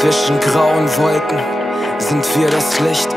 Zwischen grauen Wolken sind wir das Licht.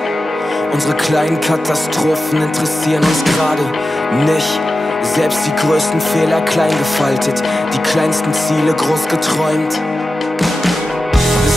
Unsere kleinen Katastrophen interessieren uns gerade nicht. Selbst die größten Fehler klein gefaltet, die kleinsten Ziele groß geträumt.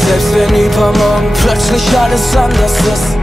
Selbst wenn übermorgen plötzlich alles anders ist,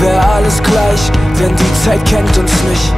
wäre alles gleich, denn die Zeit kennt uns nicht.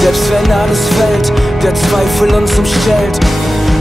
Selbst wenn alles fällt, der Zweifel uns umstellt,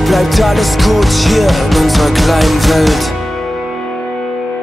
bleibt alles gut hier in unserer kleinen Welt.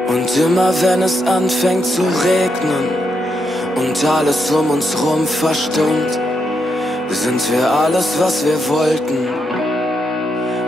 Und immer wenn es anfängt zu regnen und alles um uns rum verstummt, sind wir alles, was wir wollten.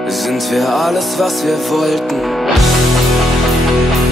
Sind wir alles, was wir wollten.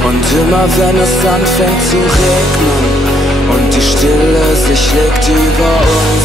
Und immer wenn es anfängt zu regnen und die Stille sich legt über uns,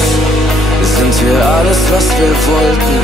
sind wir alles, was wir wollten.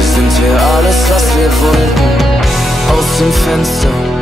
Sind wir alles, was wir wollten. Aus dem Fenster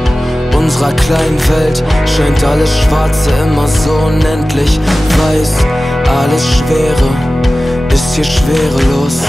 unserer kleinen Welt scheint alles Schwarze immer so unendlich weiß. Alles Schwere ist hier schwerelos.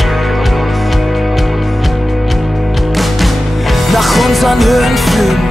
Nach unseren Höhenflügen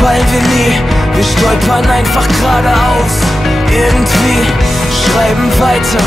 fallen wir nie, wir stolpern einfach geradeaus. Irgendwie schreiben weiter,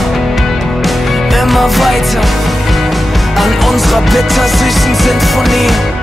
immer weiter an unserer bittersüßen Sinfonie.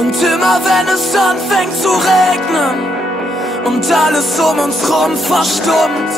Und immer wenn anfängt zu regnen und alles um uns rum verstummt,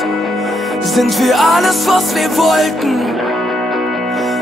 sind wir alles, was wir wollten.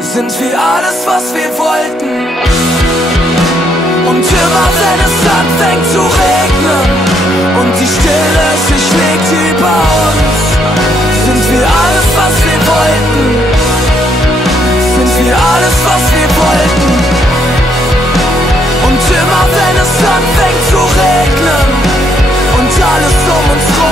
Sind wir alles, was wir wollten.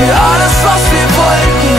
wir alles, was wir wollten.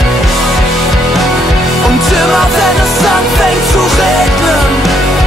Und immer wenn es anfängt zu regnen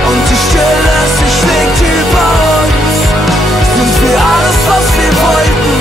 und die Stille sich legt über uns, sind wir alles, was wir wollten.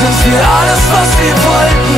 Sind wir alles, was wir wollten.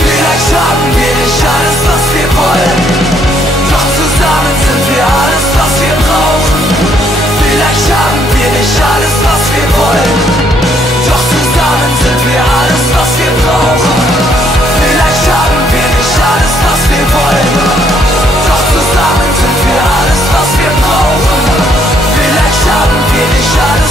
Vielleicht haben wir nicht alles, was wir wollten. Doch zusammen sind wir alles.